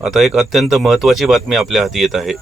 आता एक अत्यंत महत्त्वाची बातमी आपल्या हाती येत आहे.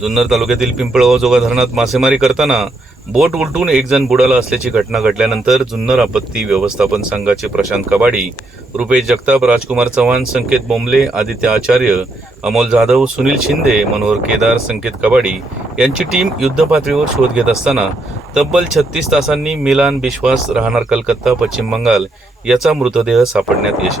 जुन्नर तालुक्यातील पिंपळगाव जोगा धरणात मासेमारी करताना बोट उलटून एक जण बुडाला असल्याची घटना घडल्यानंतर जुन्नर आपत्ती व्यवस्थापन संघाचे प्रशांत कबाडी रुपेश जगताप राजकुमार चव्हाण संकेत बोंबले आदित्य आचार्य अमोल जाधव सुनील शिंदे मनोहर केदार संकेत कबाडी यांची टीम युद्धपातळीवर शोध घेत असताना तब्बल छत्तीस तासांनी मिलान बिश्वास राहणार कलकत्ता पश्चिम बंगाल याचा मृतदेह सापडण्यात यश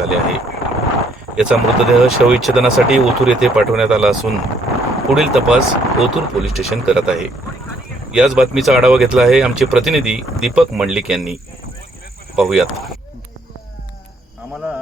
आले आहे. याचा मृतदेह शवविच्छेदनासाठी ओथूर येथे पाठवण्यात आला असून पुढील तपास ओथूर पोलीस स्टेशन करत आहे. याच बातमीचा आढावा घेतला आहे आमचे प्रतिनिधी दीपक मंडलिक यांनी. पाहुयात. आम्हाला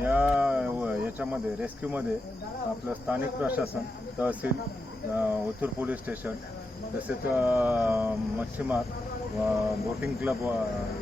या व- याच्यामध्ये रेस्क्यूमध्ये आपलं स्थानिक प्रशासन तहसील ओथूर पोलीस स्टेशन तसेच मच्छीमार बोटिंग क्लब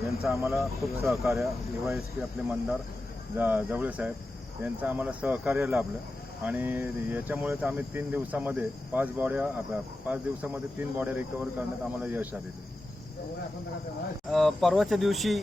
यांचं आम्हाला खूप सहकार्य युवा एस पी आपले मंदार ज जवळे साहेब यांचं आम्हाला सहकार्य लाभलं. आणि याच्यामुळेच आम्ही तीन दिवसामध्ये पाच बॉड्या पाच दिवसामध्ये तीन बॉड्या रिकवर करण्यात आम्हाला यश आले परवाच्या दिवशी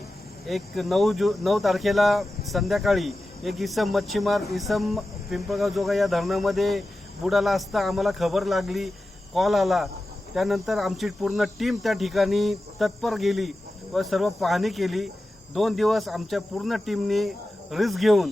एक नऊ जु नऊ तारखेला संध्याकाळी एक इसम मच्छीमार इसम पिंपळगाव जोगा या धरणामध्ये बुडाला असता आम्हाला खबर लागली कॉल आला. त्यानंतर आमची पूर्ण टीम त्या ठिकाणी तत्पर गेली व सर्व पाहणी केली. दोन दिवस आमच्या पूर्ण टीमने रिस्क घेऊन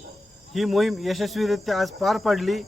ही मोहीम यशस्वीरित्या आज पार पडली.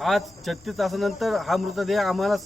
आज छत्तीस तासानंतर हा मृतदेह आम्हाला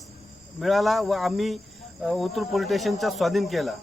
मिळाला व आम्ही अ, ओतूर पोलीस स्टेशनचा स्वाधीन केला.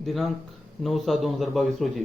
दिनांक नऊ सहा दोन हजार बावीस रोजी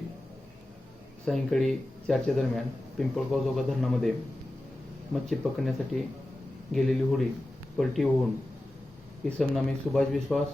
सायंकाळी चारच्या दरम्यान पिंपळगाव जोगा धरणामध्ये मच्छी पकडण्यासाठी गेलेली होडी पलटी होऊन इसम नामे सुभाष विश्वास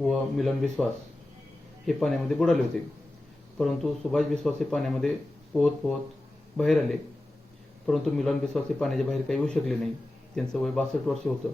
व मिलन विश्वास हे पाण्यामध्ये बुडाले होते. परंतु सुभाष विश्वास हे पाण्यामध्ये पोहत पोहत बाहेर आले. परंतु मिलन विश्वास हे पाण्याच्या बाहेर काही येऊ शकले नाही. त्यांचं वय बासष्ट वर्ष होतं.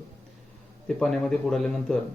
ते पाण्यामध्ये बुडाल्यानंतर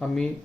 आम्ही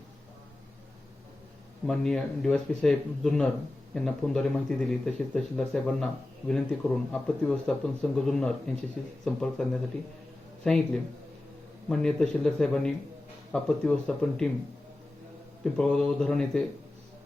माननीय डी वायस पी साहेब जुन्नर यांना फोनद्वारे माहिती दिली. तसेच तहसीलदार साहेबांना विनंती करून आपत्ती व्यवस्थापन संघ जुन्नर यांच्याशी संपर्क साधण्यासाठी सांगितले. माननीय तहसीलदार साहेबांनी आपत्ती व्यवस्थापन टीम पिंपळगाव धरण येथे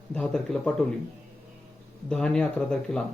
दहा तारखेला पाठवली. दहा आणि अकरा तारखेला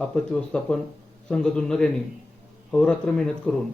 आपत्ती व्यवस्थापन संघ जुन्नर यांनी अहोरात्र मेहनत करून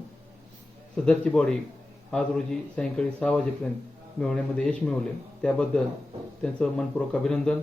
सदरची बॉडी आज रोजी सायंकाळी सहा वाजेपर्यंत मिळवण्यामध्ये यश मिळवले. त्याबद्दल त्यांचं मनपूर्वक अभिनंदन.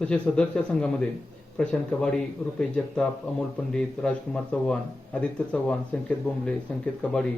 तसेच सदरच्या संघामध्ये प्रशांत कबाडी रुपेश जगताप अमोल पंडित राजकुमार चव्हाण आदित्य चव्हाण संकेत बोंबले संकेत कबाडी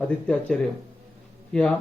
आदित्य आचार्य या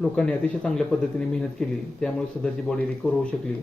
लोकांनी अतिशय चांगल्या पद्धतीने मेहनत केली. त्यामुळे सदरची बॉडी रिकवर होऊ शकली.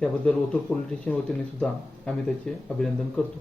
त्याबद्दल ओतूर पोलीस स्टेशन वतीने सुद्धा आम्ही त्याचे अभिनंदन करतो.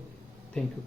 थँक्यू